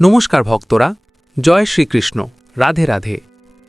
নমস্কার ভক্তরা, জয় শ্রীকৃষ্ণ, রাধে রাধে।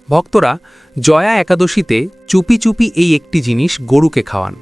ভক্তরা, জয়া একাদশীতে চুপি চুপি এই একটি জিনিস গরুকে খাওয়ান।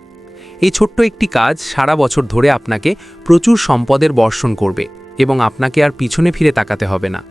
এই ছোট্ট একটি কাজ সারা বছর ধরে আপনাকে প্রচুর সম্পদের বর্ষণ করবে এবং আপনাকে আর পিছনে ফিরে তাকাতে হবে না।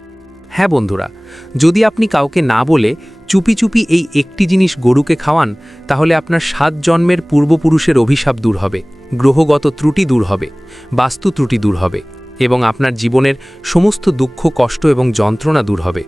হ্যাঁ বন্ধুরা, যদি আপনি কাউকে না বলে চুপি চুপি এই একটি জিনিস গরুকে খাওয়ান, তাহলে আপনার সাত জন্মের পূর্বপুরুষের অভিশাপ দূর হবে, গ্রহগত ত্রুটি দূর হবে, বাস্তু ত্রুটি দূর হবে। এবং আপনার জীবনের সমস্ত দুঃখ, কষ্ট এবং যন্ত্রণা দূর হবে।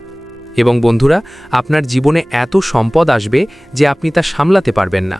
এবং বন্ধুরা, আপনার জীবনে এত সম্পদ আসবে যে আপনি তা সামলাতে পারবেন না।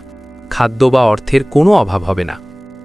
খাদ্য বা অর্থের কোনো অভাব হবে না।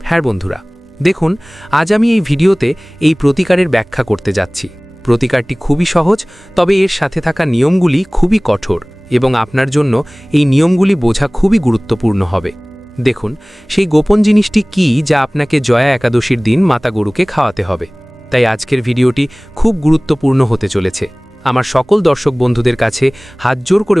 হ্যাঁ বন্ধুরা, দেখুন, আজ আমি এই ভিডিওতে এই প্রতিকারের ব্যাখ্যা করতে যাচ্ছি। প্রতিকারটি খুবই সহজ, তবে এর সাথে থাকা নিয়মগুলি খুবই কঠোর এবং আপনার জন্য এই নিয়মগুলি বোঝা খুবই গুরুত্বপূর্ণ হবে। দেখুন, সেই গোপন জিনিসটি কি যা আপনাকে জয়া একাদশীর দিন মাতা গরুকে খাওয়াতে হবে? তাই আজকের ভিডিওটি খুব গুরুত্বপূর্ণ হতে চলেছে। আমার সকল দর্শক বন্ধুদের কাছে হাত জোর করে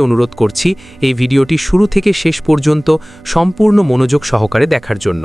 অনুরোধ করছি এই ভিডিওটি শুরু থেকে শেষ পর্যন্ত সম্পূর্ণ মনোযোগ সহকারে দেখার জন্য।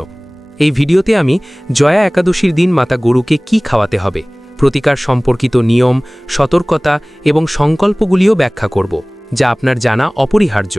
এই ভিডিওতে আমি জয়া একাদশীর দিন মাতা গরুকে কি খাওয়াতে হবে, প্রতিকার সম্পর্কিত নিয়ম, সতর্কতা এবং সংকল্পগুলিও ব্যাখ্যা করব, যা আপনার জানা অপরিহার্য।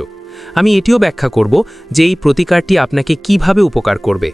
আমি এটিও ব্যাখ্যা করব যে এই প্রতিকারটি আপনাকে কীভাবে উপকার করবে।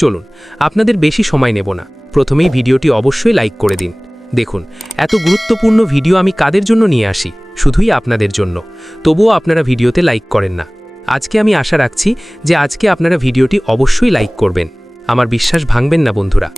চলুন, আপনাদের বেশি সময় নেব না। প্রথমেই ভিডিওটি অবশ্যই লাইক করে দিন। দেখুন, এত গুরুত্বপূর্ণ ভিডিও আমি কাদের জন্য নিয়ে আসি? শুধুই আপনাদের জন্য। তবুও আপনারা ভিডিওতে লাইক করেন না। আজকে আমি আশা রাখছি যে আজকে আপনারা ভিডিওটি অবশ্যই লাইক করবেন। আমার বিশ্বাস ভাঙবেন না, বন্ধুরা।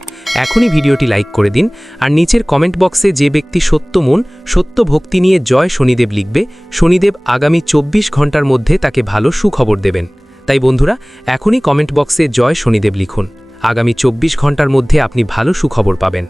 এখনই ভিডিওটি লাইক করে দিন আর নিচের কমেন্ট বক্সে যে ব্যক্তি সত্য মন, সত্য ভক্তি নিয়ে জয় শনিদেব লিখবে, শনিদেব আগামী চব্বিশ ঘণ্টার মধ্যে তাকে ভালো সুখবর দেবেন। তাই বন্ধুরা, এখনই কমেন্ট বক্সে জয় শনিদেব লিখুন। আগামী চব্বিশ ঘণ্টার মধ্যে আপনি ভালো সুখবর পাবেন।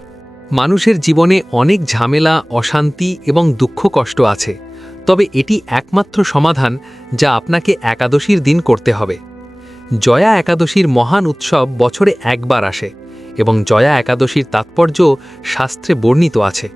মানুষের জীবনে অনেক ঝামেলা, অশান্তি এবং দুঃখ কষ্ট আছে। তবে এটি একমাত্র সমাধান যা আপনাকে একাদশীর দিন করতে হবে। জয়া একাদশীর মহান উৎসব বছরে একবার আসে এবং জয়া একাদশীর তাৎপর্য শাস্ত্রে বর্ণিত আছে।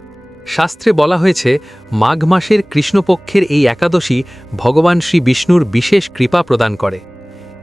শাস্ত্রে বলা হয়েছে, মাঘ মাসের কৃষ্ণপক্ষের এই একাদশী ভগবান শ্রী বিষ্ণুর বিশেষ কৃপা প্রদান করে।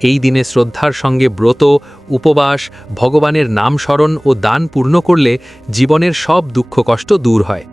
এই দিনে শ্রদ্ধার সঙ্গে ব্রত, উপবাস, ভগবানের নাম স্মরণ ও দান পূর্ণ করলে জীবনের সব দুঃখ কষ্ট দূর হয়।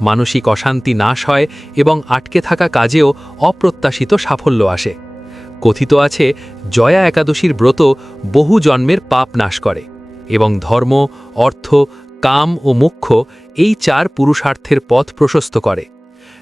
মানসিক অশান্তি নাশ হয় এবং আটকে থাকা কাজেও অপ্রত্যাশিত সাফল্য আসে। কথিত আছে, জয়া একাদশীর ব্রত বহু জন্মের পাপ নাশ করে এবং ধর্ম, অর্থ, কাম ও মুখ্য এই চার পুরুষার্থের পথ প্রশস্ত করে।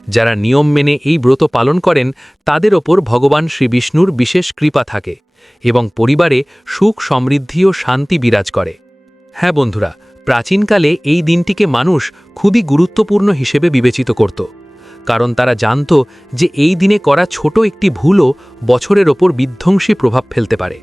যারা নিয়ম মেনে এই ব্রত পালন করেন, তাদের ওপর ভগবান শ্রীবিষ্ণুর বিশেষ কৃপা থাকে এবং পরিবারে সুখ সমৃদ্ধি ও শান্তি বিরাজ করে। হ্যাঁ বন্ধুরা, প্রাচীনকালে এই দিনটিকে মানুষ খুবই গুরুত্বপূর্ণ হিসেবে বিবেচিত করত, কারণ তারা জানত যে এই দিনে করা ছোট একটি ভুলও বছরের ওপর বিধ্বংসী প্রভাব ফেলতে পারে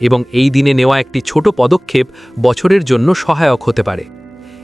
এবং এই দিনে নেওয়া একটি ছোট পদক্ষেপ বছরের জন্য সহায়ক হতে পারে।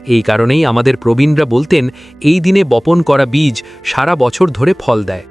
এই কারণেই আমাদের প্রবীণরা বলতেন, এই দিনে বপন করা বীজ সারা বছর ধরে ফল দেয়।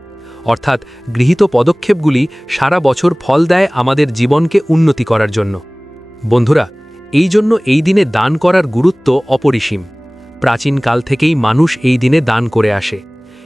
অর্থাৎ গৃহীত পদক্ষেপগুলি সারা বছর ফল দেয় আমাদের জীবনকে উন্নতি করার জন্য। বন্ধুরা, এই জন্য এই দিনে দান করার গুরুত্ব অপরিসীম। প্রাচীনকাল থেকেই মানুষ এই দিনে দান করে আসে।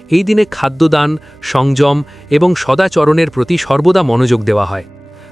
এই দিনে খাদ্যদান, সংযম এবং সদাচরণের প্রতি সর্বদা মনোযোগ দেওয়া হয়।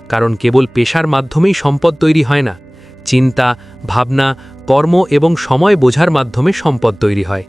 কারণ কেবল পেশার মাধ্যমেই সম্পদ তৈরি হয় না। চিন্তা, ভাবনা, কর্ম এবং সময় বোঝার মাধ্যমে সম্পদ তৈরি হয়।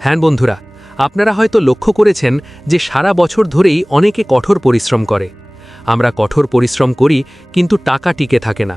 হ্যাঁ বন্ধুরা, আপনারা হয়তো লক্ষ্য করেছেন যে সারা বছর ধরেই অনেকে কঠোর পরিশ্রম করে। আমরা কঠোর পরিশ্রম করি, কিন্তু টাকা টিকে থাকে না।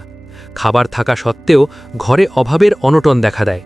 খাবার থাকা সত্ত্বেও ঘরে অভাবের অনটন দেখা দেয়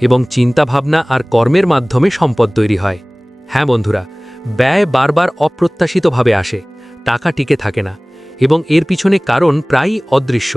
এবং চিন্তাভাবনা আর কর্মের মাধ্যমে সম্পদ তৈরি হয়। হ্যাঁ বন্ধুরা, ব্যয় বারবার অপ্রত্যাশিতভাবে আসে, টাকা টিকে থাকে না এবং এর পিছনে কারণ প্রায়ই অদৃশ্য।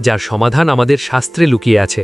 যার সমাধান আমাদের শাস্ত্রে লুকিয়ে আছে।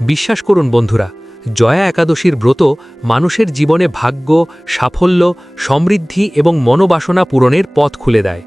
বিশ্বাস করুন বন্ধুরা, জয়া একাদশীর ব্রত মানুষের জীবনে ভাগ্য, সাফল্য, সমৃদ্ধি এবং মনোবাসনা পূরণের পথ খুলে দেয়।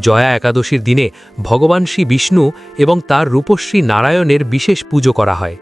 জয়া একাদশীর দিনে ভগবান শ্রী বিষ্ণু এবং তার রূপশ্রী নারায়ণের বিশেষ পুজো করা হয়।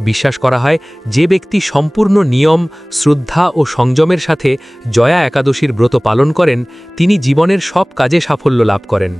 বিশ্বাস করা হয় যে ব্যক্তি সম্পূর্ণ নিয়ম, শ্রদ্ধা ও সংযমের সাথে জয়া একাদশীর ব্রত পালন করেন, তিনি জীবনের সব কাজে সাফল্য লাভ করেন।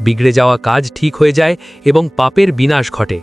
বিগড়ে যাওয়া কাজ ঠিক হয়ে যায় এবং পাপের বিনাশ ঘটে।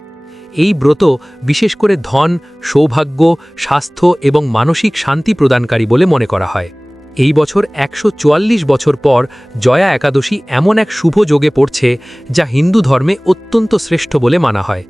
এই ব্রত বিশেষ করে ধন, সৌভাগ্য, স্বাস্থ্য এবং মানসিক শান্তি প্রদানকারী বলে মনে করা হয়। এই বছর একশো চুয়াল্লিশ বছর পর জয়া একাদশী এমন এক শুভ যোগে পড়ছে যা হিন্দু ধর্মে অত্যন্ত শ্রেষ্ঠ বলে মানা হয়।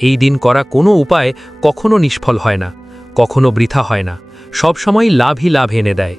এই দিন করা কোনো উপায় কখনো নিষ্ফল হয় না, কখনো বৃথা হয় না সবসময় লাভই লাভ এনে দেয়।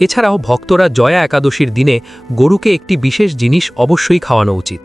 এছাড়াও ভক্তরা জয়া একাদশীর দিনে গরুকে একটি বিশেষ জিনিস অবশ্যই খাওয়ানো উচিত।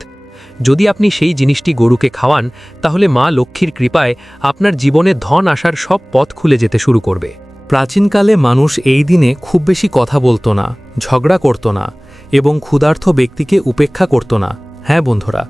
যদি আপনি সেই জিনিসটি গরুকে খাওয়ান, তাহলে মা লক্ষ্মীর কৃপায় আপনার জীবনে ধন আসার সব পথ খুলে যেতে শুরু করবে। প্রাচীনকালে মানুষ এই দিনে খুব বেশি কথা বলতো না, ঝগড়া করত না এবং ক্ষুধার্থ ব্যক্তিকে উপেক্ষা করত না। হ্যাঁ বন্ধুরা,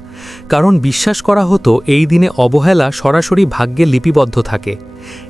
কারণ বিশ্বাস করা হতো এই দিনে অবহেলা সরাসরি ভাগ্যে লিপিবদ্ধ থাকে।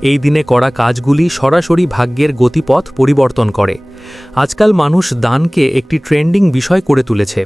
এই দিনে করা কাজগুলি সরাসরি ভাগ্যের গতিপথ পরিবর্তন করে। আজকাল মানুষ দানকে একটি ট্রেন্ডিং বিষয় করে তুলেছে।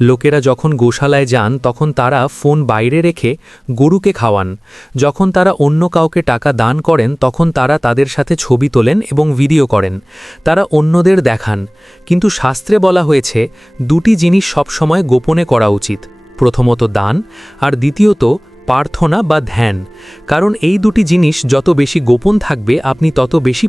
লোকেরা যখন গোশালায় যান, তখন তারা ফোন বাইরে রেখে গরুকে খাওয়ান। যখন তারা অন্য কাউকে টাকা দান করেন, তখন তারা তাদের সাথে ছবি তোলেন এবং ভিডিও করেন। তারা অন্যদের দেখান। কিন্তু শাস্ত্রে বলা হয়েছে, দুটি জিনিস সবসময় গোপনে করা উচিত। প্রথমত দান, আর দ্বিতীয়ত প্রার্থনা বা ধ্যান। কারণ এই দুটি জিনিস যত বেশি গোপন থাকবে, আপনি তত বেশি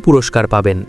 পুরস্কার পাবেন।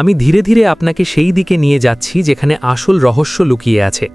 আমি ধীরে ধীরে আপনাকে সেই দিকে নিয়ে যাচ্ছি যেখানে আসল রহস্য লুকিয়ে আছে।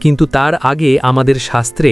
কিন্তু তার আগে আমাদের শাস্ত্রে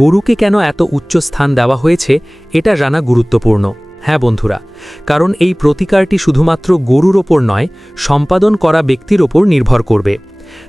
গরুকে কেন এত উচ্চ স্থান দেওয়া হয়েছে, এটা জানা গুরুত্বপূর্ণ। হ্যাঁ বন্ধুরা, কারণ এই প্রতিকারটি শুধুমাত্র গরুর ওপর নয়, সম্পাদন করা ব্যক্তির ওপর নির্ভর করবে।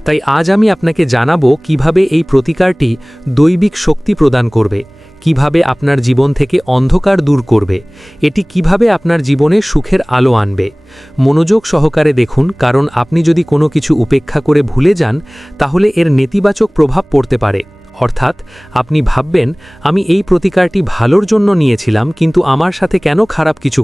তাই আজ আমি আপনাকে জানাব কীভাবে এই প্রতিকারটি দৈবিক শক্তি প্রদান করবে। কীভাবে আপনার জীবন থেকে অন্ধকার দূর করবে, এটি কীভাবে আপনার জীবনে সুখের আলো আনবে। মনোযোগ সহকারে দেখুন, কারণ আপনি যদি কোনো কিছু উপেক্ষা করে ভুলে যান, তাহলে এর নেতিবাচক প্রভাব পড়তে পারে। অর্থাৎ, আপনি ভাববেন, আমি এই প্রতিকারটি ভালোর জন্য নিয়েছিলাম, কিন্তু আমার সাথে কেন খারাপ কিছু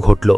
ঘটল?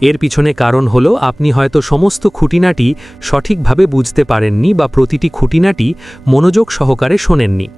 এর পিছনে কারণ হলো, আপনি হয়তো সমস্ত খুঁটিনাটি সঠিকভাবে বুঝতে পারেননি বা প্রতিটি খুঁটিনাটি মনোযোগ সহকারে শোনেননি।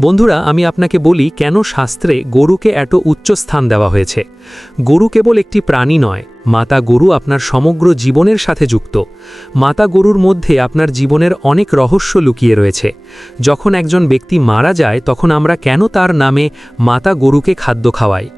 বন্ধুরা, আমি আপনাকে বলি কেন শাস্ত্রে গরুকে এত উচ্চ স্থান দেওয়া হয়েছে। গরু কেবল একটি প্রাণী নয়, মাতা গরু আপনার সমগ্র জীবনের সাথে যুক্ত। মাতা গরুর মধ্যে আপনার জীবনের অনেক রহস্য লুকিয়ে রয়েছে। যখন একজন ব্যক্তি মারা যায়, তখন আমরা কেন তার নামে মাতা গরুকে খাদ্য খাওয়াই?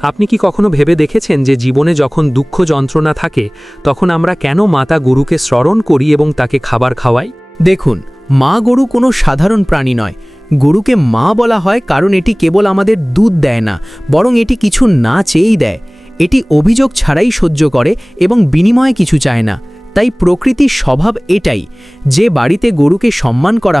আপনি কি কখনো ভেবে দেখেছেন যে জীবনে যখন দুঃখ যন্ত্রণা থাকে, তখন আমরা কেন মাতা গরুকে স্মরণ করি এবং তাকে খাবার খাওয়াই? দেখুন, মা গরু কোনো সাধারণ প্রাণী নয়। গরুকে মা বলা হয় কারণ এটি কেবল আমাদের দুধ দেয় না, বরং এটি কিছু না চেয়েই দেয়। এটি অভিযোগ ছাড়াই সহ্য করে এবং বিনিময়ে কিছু চায় না। তাই প্রকৃতির স্বভাব এটাই, যে বাড়িতে গরুকে সম্মান করা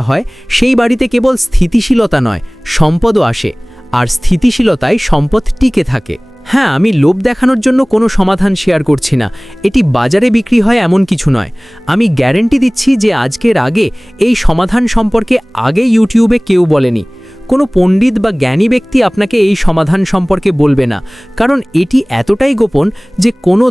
হয়, সেই বাড়িতে কেবল স্থিতিশীলতা নয়, সম্পদও আসে। আর স্থিতিশীলতায় সম্পদ টিকে থাকে। হ্যাঁ আমি লোভ দেখানোর জন্য কোনো সমাধান শেয়ার করছি না। এটি বাজারে বিক্রি হয় এমন কিছু নয়। আমি গ্যারেন্টি দিচ্ছি যে আজকের আগে এই সমাধান সম্পর্কে আগে ইউটিউবে কেউ বলেনি। কোনো পণ্ডিত বা জ্ঞানী ব্যক্তি আপনাকে এই সমাধান সম্পর্কে বলবে না। কারণ এটি এতটাই গোপন যে কোনো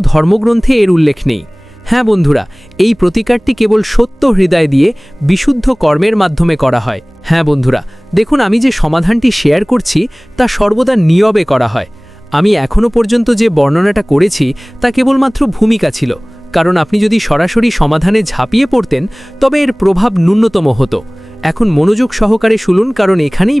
ধর্মগ্রন্থে এর উল্লেখ নেই। হ্যাঁ বন্ধুরা, এই প্রতিকারটি কেবল সত্য হৃদয় দিয়ে বিশুদ্ধ কর্মের মাধ্যমে করা হয়। হ্যাঁ বন্ধুরা, দেখুন আমি যে সমাধানটি শেয়ার করছি, তা সর্বদা নিয়বে করা হয়। আমি এখনও পর্যন্ত যে বর্ণনাটা করেছি, তা কেবলমাত্র ভূমিকা ছিল। কারণ আপনি যদি সরাসরি সমাধানে ঝাঁপিয়ে পড়তেন, তবে এর প্রভাব ন্যূনতম হতো। এখন মনোযোগ সহকারে শুনুন, কারণ এখানেই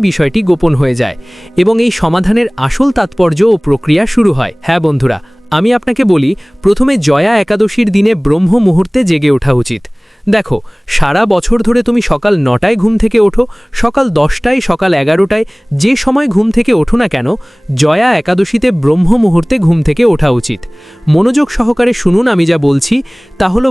বিষয়টি গোপন হয়ে যায়। এবং এই সমাধানের আসল তাৎপর্য ও প্রক্রিয়া শুরু হয়। হ্যাঁ বন্ধুরা আমি আপনাকে বলি, প্রথমে জয়া একাদশীর দিনে ব্রহ্ম মুহূর্তে জেগে ওঠা উচিত। দেখো, সারা বছর ধরে তুমি সকাল নটায় ঘুম থেকে ওঠো, সকাল দশটায়, সকাল এগারোটায়, যে সময় ঘুম থেকে ওঠো না কেন, জয়া একাদশীতে ব্রহ্ম মুহূর্তে ঘুম থেকে ওঠা উচিত। মনোযোগ সহকারে শুনুন আমি যা বলছি, তা হলো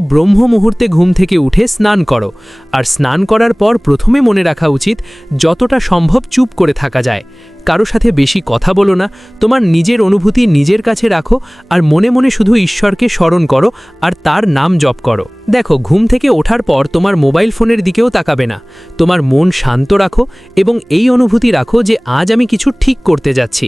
ব্রহ্ম মুহূর্তে ঘুম থেকে উঠে স্নান করো। আর স্নান করার পর প্রথমে মনে রাখা উচিত, যতটা সম্ভব চুপ করে থাকা যায়। কারও সাথে বেশি কথা বলো না, তোমার নিজের অনুভূতি নিজের কাছে রাখো আর মনে মনে শুধু ঈশ্বরকে স্মরণ করো আর তার নাম জপ করো। দেখো, ঘুম থেকে ওঠার পর তোমার মোবাইল ফোনের দিকেও তাকাবে না। তোমার মন শান্ত রাখো এবং এই অনুভূতি রাখো যে আজ আমি কিছু ঠিক করতে যাচ্ছি।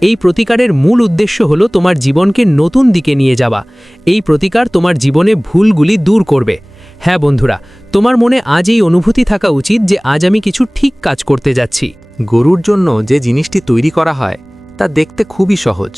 এই প্রতিকারের মূল উদ্দেশ্য হলো তোমার জীবনকে নতুন দিকে নিয়ে যাওয়া। এই প্রতিকার তোমার জীবনে ভুলগুলি দূর করবে। হ্যাঁ বন্ধুরা, তোমার মনে আজ এই অনুভূতি থাকা উচিত যে আজ আমি কিছু ঠিক কাজ করতে যাচ্ছি। গরুর জন্য যে জিনিসটি তৈরি করা হয়, তা দেখতে খুবই সহজ,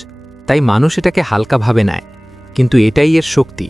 তাই মানুষ এটাকে হালকাভাবে নেয়। কিন্তু এটাই এর শক্তি।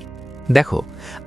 দেখো,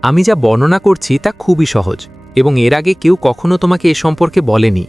আমি যা বর্ণনা করছি তা খুবই সহজ, এবং এর আগে কেউ কখনো তোমাকে এ সম্পর্কে বলেনি।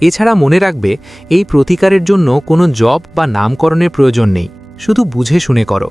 এছাড়া মনে রাখবে, এই প্রতিকারের জন্য কোনো জব বা নামকরণের প্রয়োজন নেই, শুধু বুঝে শুনে করো।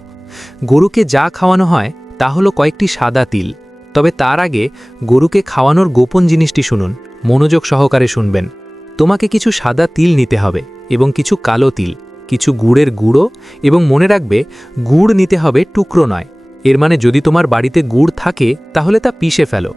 গরুকে যা খাওয়ানো হয়, তা হলো কয়েকটি সাদা তিল। তবে তার আগে গরুকে খাওয়ানোর গোপন জিনিসটি শুনুন, মনোযোগ সহকারে শুনবেন। তোমাকে কিছু সাদা তিল নিতে হবে এবং কিছু কালো তিল, কিছু গুড়ের গুঁড়ো এবং মনে রাখবে, গুড় নিতে হবে টুকরো নয়। এর মানে যদি তোমার বাড়িতে গুড় থাকে, তাহলে তা পিষে ফেলো।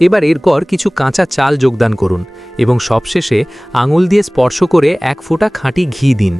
এবার এরপর কিছু কাঁচা চাল যোগদান করুন এবং সবশেষে আঙুল দিয়ে স্পর্শ করে এক ফোঁটা খাঁটি ঘি দিন।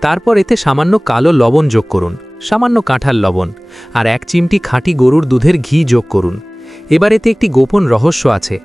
তারপর এতে সামান্য কালো লবণ যোগ করুন, সামান্য কাঁঠাল লবণ, আর এক চিমটি খাঁটি গরুর দুধের ঘি যোগ করুন। এবার এতে একটি গোপন রহস্য আছে।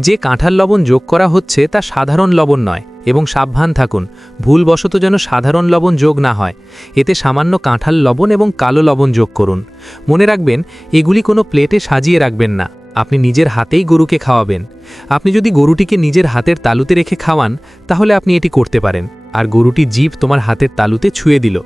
যে কাঁঠাল লবণ যোগ করা হচ্ছে তা সাধারণ লবণ নয় এবং সাবধান থাকুন, ভুলবশত যেন সাধারণ লবণ যোগ না হয়। এতে সামান্য কাঁঠাল লবণ এবং কালো লবণ যোগ করুন। মনে রাখবেন, এগুলি কোনো প্লেটে সাজিয়ে রাখবেন না। আপনি নিজের হাতেই গরুকে খাওয়াবেন। আপনি যদি গরুটিকে নিজের হাতের তালুতে রেখে খাওয়ান, তাহলে আপনি এটি করতে পারেন। আর গরুটি জীব তোমার হাতের তালুতে ছুঁয়ে দিল।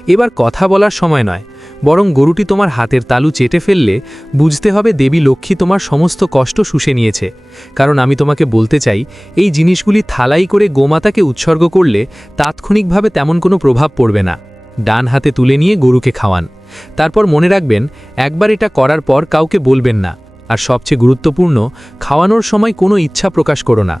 এবার কথা বলার সময় নয়। বরং গরুটি তোমার হাতের তালু চেটে ফেললে বুঝতে হবে দেবী লক্ষ্মী তোমার সমস্ত কষ্ট শুষে নিয়েছে। কারণ আমি তোমাকে বলতে চাই, এই জিনিসগুলি থালাই করে গোমাতাকে উৎসর্গ করলে তাৎক্ষণিকভাবে তেমন কোনো প্রভাব পড়বে না। ডান হাতে তুলে নিয়ে গরুকে খাওয়ান। তারপর মনে রাখবেন, একবার এটা করার পর কাউকে বলবেন না। আর সবচেয়ে গুরুত্বপূর্ণ, খাওয়ানোর সময় কোনো ইচ্ছা প্রকাশ করো না।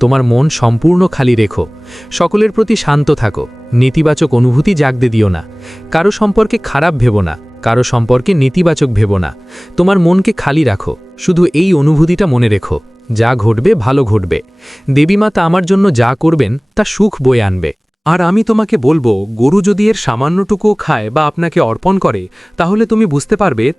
তোমার মন সম্পূর্ণ খালি রেখো। সকলের প্রতি শান্ত থাকো। নেতিবাচক অনুভূতি জাগতে দিও না। কারও সম্পর্কে খারাপ ভেবো না। কারও সম্পর্কে নেতিবাচক ভেবো না। তোমার মনকে খালি রাখো। শুধু এই অনুভূতিটা মনে রেখো। যা ঘটবে, ভালো ঘটবে। দেবীমাতা আমার জন্য যা করবেন, তা সুখ বয়ে আনবে। আর আমি তোমাকে বলব, গরু যদি এর সামান্যটুকুও খায় বা আপনাকে অর্পণ করে, তাহলে তুমি বুঝতে পারবে,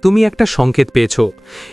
তুমি একটা সংকেত পেয়েছ।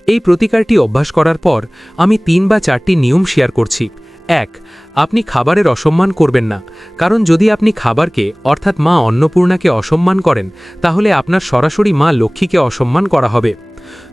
এই প্রতিকারটি অভ্যাস করার পর, আমি তিন বা চারটি নিয়ম শেয়ার করছি। এক, আপনি খাবারের অসম্মান করবেন না। কারণ যদি আপনি খাবারকে, অর্থাৎ মা অন্নপূর্ণাকে অসম্মান করেন, তাহলে আপনার সরাসরি মা লক্ষ্মীকে অসম্মান করা হবে।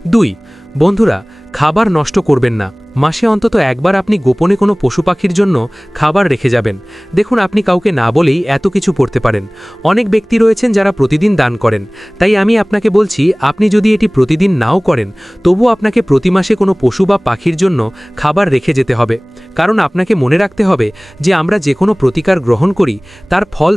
দুই, বন্ধুরা, খাবার নষ্ট করবেন না। মাসে অন্তত একবার আপনি গোপনে কোনো পশু পাখির জন্য খাবার রেখে যাবেন। দেখুন, আপনি কাউকে না বলেই এত কিছু পড়তে পারেন। অনেক ব্যক্তি রয়েছেন যারা প্রতিদিন দান করেন। তাই আমি আপনাকে বলছি, আপনি যদি এটি প্রতিদিন নাও করেন তবু আপনাকে প্রতি মাসে কোনো পশু বা পাখির জন্য খাবার রেখে যেতে হবে। কারণ আপনাকে মনে রাখতে হবে যে, আমরা যে কোনো প্রতিকার গ্রহণ করি, তার ফল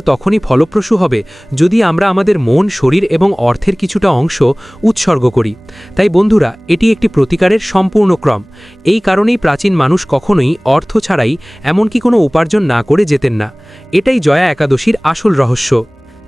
তখনই ফলপ্রসূ হবে যদি আমরা আমাদের মন, শরীর এবং অর্থের কিছুটা অংশ উৎসর্গ করি। তাই বন্ধুরা, এটি একটি প্রতিকারের সম্পূর্ণ ক্রম। এই কারণেই প্রাচীন মানুষ কখনোই অর্থ ছাড়াই এমনকি কোনো উপার্জন না করে যেতেন না। এটাই জয়া একাদশীর আসল রহস্য।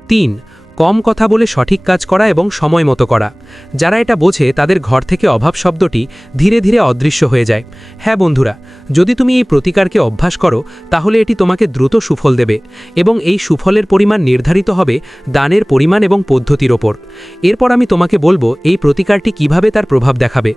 তিন কম কথা বলে সঠিক কাজ করা এবং সময় মতো করা। যারা এটা বোঝে, তাদের ঘর থেকে অভাব শব্দটি ধীরে ধীরে অদৃশ্য হয়ে যায়। হ্যাঁ বন্ধুরা, যদি তুমি এই প্রতিকারকে অভ্যাস করো, তাহলে এটি তোমাকে দ্রুত সুফল দেবে এবং এই সুফলের পরিমাণ নির্ধারিত হবে দানের পরিমাণ এবং পদ্ধতির ওপর। এরপর আমি তোমাকে বলব এই প্রতিকারটি কীভাবে তার প্রভাব দেখাবে।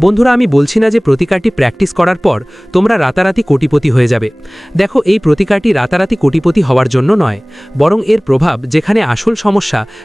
বন্ধুরা, আমি বলছি না যে প্রতিকারটি প্র্যাকটিস করার পর তোমরা রাতারাতি কোটিপতি হয়ে যাবে। দেখো, এই প্রতিকারটি রাতারাতি কোটিপতি হওয়ার জন্য নয়, বরং এর প্রভাব যেখানে আসল সমস্যা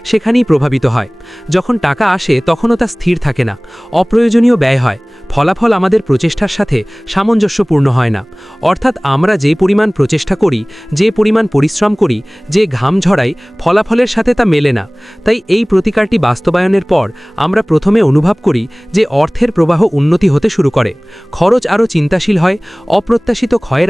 সেখানেই প্রভাবিত হয়। যখন টাকা আসে, তখনও তা স্থির থাকে না। অপ্রয়োজনীয় ব্যয় হয়। ফলাফল আমাদের প্রচেষ্টার সাথে সামঞ্জস্যপূর্ণ হয় না। অর্থাৎ আমরা যে পরিমাণ প্রচেষ্টা করি, যে পরিমাণ পরিশ্রম করি, যে ঘাম ঝরাই, ফলাফলের সাথে তা মেলে না। তাই এই প্রতিকারটি বাস্তবায়নের পর আমরা প্রথমে অনুভব করি যে অর্থের প্রবাহ উন্নতি হতে শুরু করে। খরচ আরও চিন্তাশীল হয়, অপ্রত্যাশিত ক্ষয়ের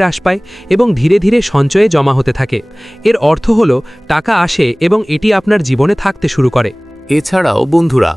হ্রাস পায় এবং ধীরে ধীরে সঞ্চয়ে জমা হতে থাকে। এর অর্থ হল, টাকা আসে এবং এটি আপনার জীবনে থাকতে শুরু করে। এছাড়াও বন্ধুরা,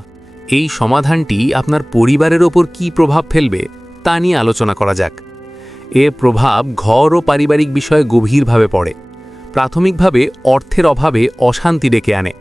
এই সমাধানটি আপনার পরিবারের ওপর কী প্রভাব ফেলবে তা নিয়ে আলোচনা করা যাক। এর প্রভাব ঘর ও পারিবারিক বিষয়ে গভীরভাবে পড়ে। প্রাথমিকভাবে অর্থের অভাবে অশান্তি ডেকে আনে,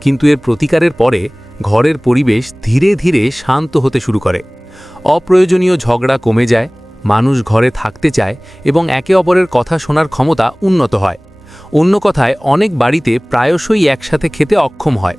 কিন্তু এর প্রতিকারের পরে ঘরের পরিবেশ ধীরে ধীরে শান্ত হতে শুরু করে। অপ্রয়োজনীয় ঝগড়া কমে যায়, মানুষ ঘরে থাকতে চায় এবং একে অপরের কথা শোনার ক্ষমতা উন্নত হয়। অন্য কথায়, অনেক বাড়িতে প্রায়শই একসাথে খেতে অক্ষম হয়।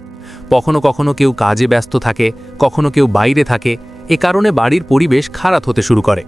কখনো কখনো কেউ কাজে ব্যস্ত থাকে, কখনো কেউ বাইরে থাকে, এ কারণে বাড়ির পরিবেশ খারাপ হতে শুরু করে।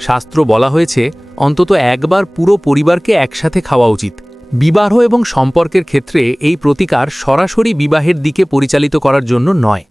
শাস্ত্র বলা হয়েছে, অন্তত একবার পুরো পরিবারকে একসাথে খাওয়া উচিত। বিবাহ এবং সম্পর্কের ক্ষেত্রে এই প্রতিকার সরাসরি বিবাহের দিকে পরিচালিত করার জন্য নয়।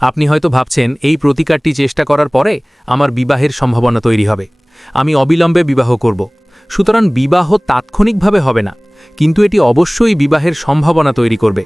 আপনি হয়তো ভাবছেন, এই প্রতিকারটি চেষ্টা করার পরে আমার বিবাহের সম্ভাবনা তৈরি হবে। আমি অবিলম্বে বিবাহ করব। সুতরাং বিবাহ তাৎক্ষণিকভাবে হবে না, কিন্তু এটি অবশ্যই বিবাহের সম্ভাবনা তৈরি করবে।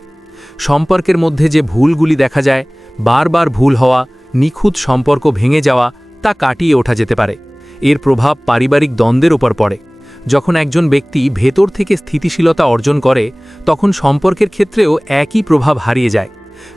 সম্পর্কের মধ্যে যে ভুলগুলি দেখা যায়, বারবার ভুল হওয়া, নিখুঁত সম্পর্ক ভেঙে যাওয়া, তা কাটিয়ে ওঠা যেতে পারে। এর প্রভাব পারিবারিক দ্বন্দ্বের ওপর পড়ে। যখন একজন ব্যক্তি ভেতর থেকে স্থিতিশীলতা অর্জন করে, তখন সম্পর্কের ক্ষেত্রেও একই প্রভাব হারিয়ে যায়।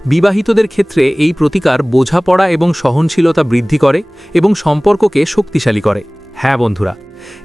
বিবাহিতদের ক্ষেত্রে এই প্রতিকার বোঝাপড়া এবং সহনশীলতা বৃদ্ধি করে এবং সম্পর্ককে শক্তিশালী করে। হ্যাঁ বন্ধুরা,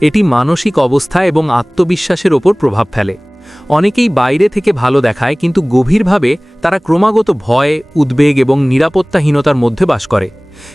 এটি মানসিক অবস্থা এবং আত্মবিশ্বাসের ওপর প্রভাব ফেলে। অনেকেই বাইরে থেকে ভালো দেখায় কিন্তু গভীরভাবে তারা ক্রমাগত ভয়, উদ্বেগ এবং নিরাপত্তাহীনতার মধ্যে বাস করে।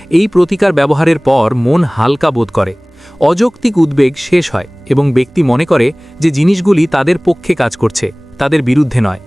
এই প্রতিকার ব্যবহারের পর মন হালকা বোধ করে। অযৌক্তিক উদ্বেগ শেষ হয় এবং ব্যক্তি মনে করে যে জিনিসগুলি তাদের পক্ষে কাজ করছে, তাদের বিরুদ্ধে নয়।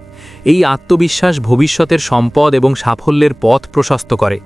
এই আত্মবিশ্বাস ভবিষ্যতের সম্পদ এবং সাফল্যের পথ প্রশস্ত করে।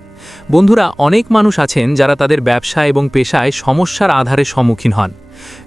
বন্ধুরা, অনেক মানুষ আছেন যারা তাদের ব্যবসা এবং পেশায় সমস্যার আধারে সম্মুখীন হন।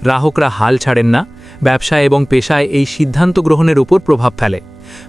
গ্রাহকরা হাল ছাড়েন না, ব্যবসা এবং পেশায় এই সিদ্ধান্ত গ্রহণের উপর প্রভাব ফেলে।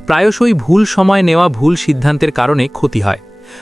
প্রায়শই ভুল সময় নেওয়া ভুল সিদ্ধান্তের কারণে ক্ষতি হয়।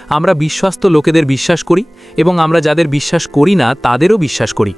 আমরা বিশ্বস্ত লোকেদের বিশ্বাস করি এবং আমরা যাদের বিশ্বাস করি না, তাদেরও বিশ্বাস করি।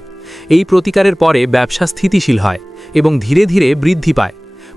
এই প্রতিকারের পরে ব্যবসা স্থিতিশীল হয় এবং ধীরে ধীরে বৃদ্ধি পায়।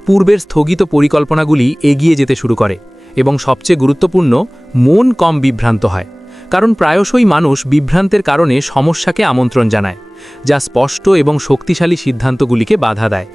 পূর্বের স্থগিত পরিকল্পনাগুলি এগিয়ে যেতে শুরু করে এবং সবচেয়ে গুরুত্বপূর্ণ, মন কম বিভ্রান্ত হয়। কারণ প্রায়শই মানুষ বিভ্রান্তের কারণে সমস্যাকে আমন্ত্রণ জানায়, যা স্পষ্ট এবং শক্তিশালী সিদ্ধান্তগুলিকে বাধা দেয়।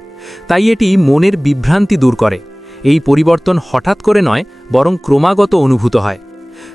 তাই এটি মনের বিভ্রান্তি দূর করে। এই পরিবর্তন হঠাৎ করে নয়, বরং ক্রমাগত অনুভূত হয়।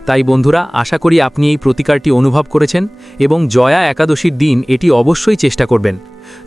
তাই বন্ধুরা, আশা করি আপনি এই প্রতিকারটি অনুভব করেছেন এবং জয়া একাদশীর দিন এটি অবশ্যই চেষ্টা করবেন।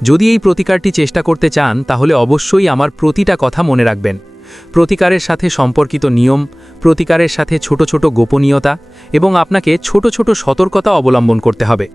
যদি এই প্রতিকারটি চেষ্টা করতে চান, তাহলে অবশ্যই আমার প্রতিটা কথা মনে রাখবেন। প্রতিকারের সাথে সম্পর্কিত নিয়ম, প্রতিকারের সাথে ছোট ছোট গোপনীয়তা এবং আপনাকে ছোট ছোট সতর্কতা অবলম্বন করতে হবে।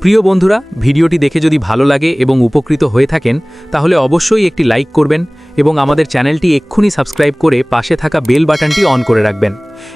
প্রিয় বন্ধুরা, ভিডিওটি দেখে যদি ভালো লাগে এবং উপকৃত হয়ে থাকেন, তাহলে অবশ্যই একটি লাইক করবেন এবং আমাদের চ্যানেলটি এক্ষুনি সাবস্ক্রাইব করে পাশে থাকা বেল বাটনটি অন করে রাখবেন।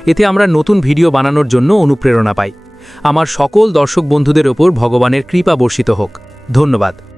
এতে আমরা নতুন ভিডিও বানানোর জন্য অনুপ্রেরণা পাই। আমার সকল দর্শক বন্ধুদের ওপর ভগবানের কৃপা বর্ষিত হোক। ধন্যবাদ।